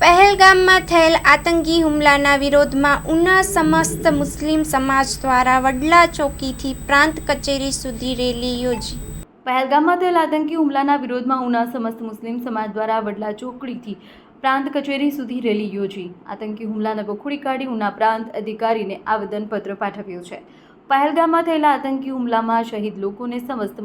પહેલગામમાં થયેલ આતંકી હુમલાના વિરોધમાં ઉના સમસ્ત મુસ્લિમ સમાજ દ્વારા વડલા ચોકીથી પ્રાંત કચેરી સુધી રેલી યોજી. પહેલગામમાં થયેલ આતંકી હુમલાના વિરોધમાં ઉના સમસ્ત મુસ્લિમ સમાજ દ્વારા વડલા ચોકડીથી પ્રાંત કચેરી સુધી રેલી યોજી. આતંકી હુમલાને વખોડી કાઢી ઉના પ્રાંત અધિકારીને આવેદનપત્ર પાઠવ્યું છે. પહેલગામમાં થયેલા આતંકી હુમલામાં શહીદ લોકોને સમસ્ત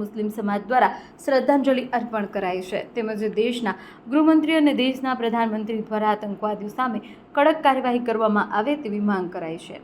મુસ્લિમ સમાજ દ્વારા શ્રદ્ધાંજલિ અર્પણ કરાઈ છે. તેમજ દેશના ગૃહમંત્રી અને દેશના પ્રધાનમંત્રી દ્વારા આતંકવાદીઓ સામે કડક કાર્યવાહી કરવામાં આવે તેવી માંગ કરાઈ છે.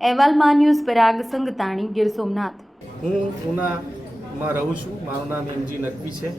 અહેવાલમાં ન્યૂઝ પરાગ સંગતાણી, ગીર સોમનાથ. હું ઉનામાં રહું છું. મારું નામ એમજી નકવી છે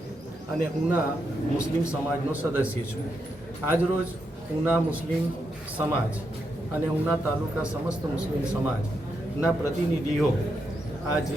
અને ઉના મુસ્લિમ સમાજનો સદસ્ય છું. આજરોજ ઉના મુસ્લિમ સમાજ અને ઉના તાલુકા સમસ્ત મુસ્લિમ સમાજના પ્રતિનિધિઓ આજ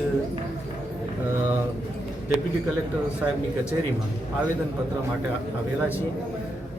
ડેપ્યુટી કલેક્ટર સાહેબની કચેરીમાં આવેદનપત્ર માટે આવેલા છીએ.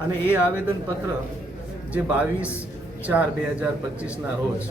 અને એ આવેદનપત્ર જે બાવીસ ચાર બે હજાર પચીસના રોજ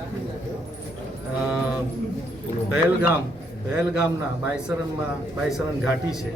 બહેલગામ પહેલગામ, પહેલગામના બાયસરણમાં, બાયસરણ ઘાટી છે.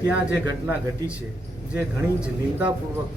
ત્યાં જે ઘટના ઘટી છે, જે ઘણી જ નિંદાપૂર્વક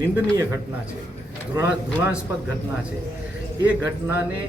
નિંદનીય ઘટના છે, ધૃણા, ધૃણાસ્પદ ઘટના છે. એ ઘટનાને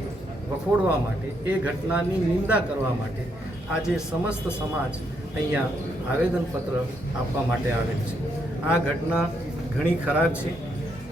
વખોડવા માટે, એ ઘટનાની નિંદા કરવા માટે આજે સમસ્ત સમાજ અહીંયા આવેદનપત્ર આપવા માટે આવેલ છે. આ ઘટના ઘણી ખરાબ છે.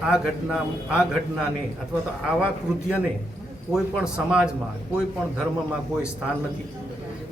આ ઘટના, આ ઘટનાને અથવા તો આવા કૃત્યને કોઈ પણ સમાજમાં, કોઈ પણ ધર્મમાં કોઈ સ્થાન નથી.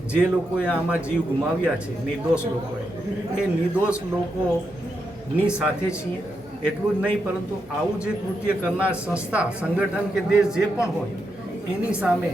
જે લોકોએ આમાં જીવ ગુમાવ્યા છે, નિર્દોષ લોકોએ, એ નિર્દોષ લોકોની સાથે છીએ. એટલું જ નહીં, પરંતુ આવું જે કૃત્ય કરનાર સંસ્થા, સંગઠન કે દેશ જે પણ હોય એની સામે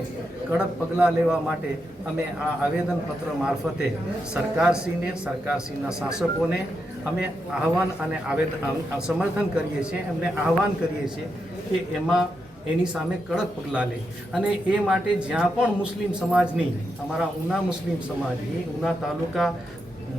કડક પગલાં લેવા માટે અમે આ આવેદનપત્ર મારફતે સરકારશ્રીને, સરકારશ્રીના શાસકોને અમે આહવાન અને આવેદન સમર્થન કરીએ છીએ, એમને આહવાન કરીએ છીએ કે એમાં એની સામે કડક પગલાં લે. અને એ માટે જ્યાં પણ મુસ્લિમ સમાજની, અમારા ઉના મુસ્લિમ સમાજની, ઉના તાલુકા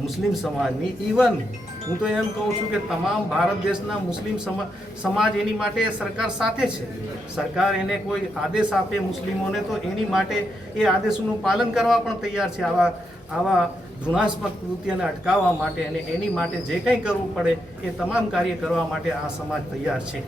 મુસ્લિમ સમાજની ઇવન હું તો એમ કહું છું કે તમામ ભારત દેશના મુસ્લિમ સમા- સમાજ એની માટે સરકાર સાથે છે. સરકાર એને કોઈ આદેશ આપે મુસ્લિમોને તો એની માટે એ આદેશોનું પાલન કરવા પણ તૈયાર છે. આવા આવા ઘૃણાસ્પદ કૃત્યને અટકાવવા માટે અને એની માટે જે કંઈ કરવું પડે એ તમામ કાર્ય કરવા માટે આ સમાજ તૈયાર છે.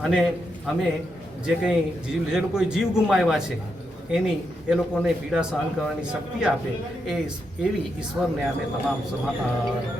અને અમે જે કંઈ જીવ જે લોકોએ જીવ ગુમાવ્યા છે એની એ લોકોને પીડા સહન કરવાની શક્તિ આપે એ એવી ઈશ્વરને અમે તમામ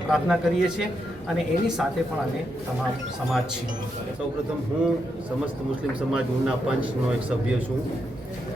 પ્રાર્થના કરીએ છીએ અને એની સાથે પણ અમે તમામ સમાજ છીએ. સૌપ્રથમ હું સમસ્ત મુસ્લિમ સમાજ ઉના પંચનો એક સભ્ય છું.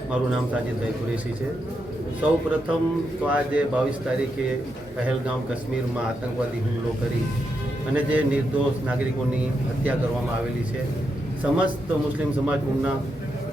મારું નામ સાજિદભાઈ કુરેશી છે. સૌ પ્રથમ તો આજે બાવીસ તારીખે પહેલગામ કાશ્મીરમાં આતંકવાદી હુમલો કરી અને જે નિર્દોષ નાગરિકોની હત્યા કરવામાં આવેલી છે. સમસ્ત મુસ્લિમ સમાજ ઉના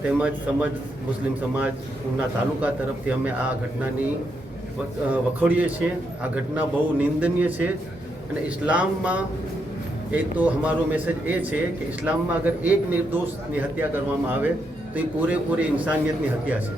તેમજ સમજ મુસ્લિમ સમાજ ઉના તાલુકા તરફથી અમે આ ઘટનાની વખોડીએ છીએ. આ ઘટના બહુ નિંદનીય છે અને ઇસ્લામમાં એક તો અમારો મેસેજ એ છે કે ઇસ્લામમાં અગર એક નિર્દોષની હત્યા કરવામાં આવે, તો એ પૂરેપૂરી ઇન્સાનિયતની હત્યા છે.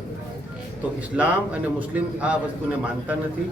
તો ઇસ્લામ અને મુસ્લિમ આ વસ્તુને માનતા નથી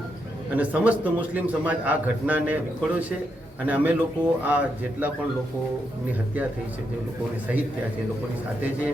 અને સમસ્ત મુસ્લિમ સમાજ આ ઘટનાને વિખોડ્યો છે. અને અમે લોકો આ જેટલા પણ લોકોની હત્યા થઈ છે, જે લોકોને શહીદ થયા છે લોકોની સાથે છે.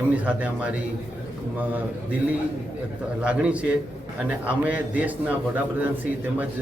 એમની સાથે અમારી દિલ્હી લાગણી છે. અને અમે દેશના વડાપ્રધાનશ્રી તેમજ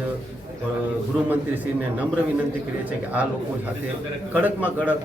ગૃહમંત્રીશ્રીને નમ્ર વિનંતી કરીએ છીએ કે આ લોકો સાથે કડકમાં કડક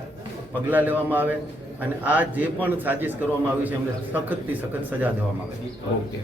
પગલાં લેવામાં આવે. અને આ જે પણ સાજિશ કરવામાં આવી છે, એમને સખતથી સખત સજા દેવામાં આવે.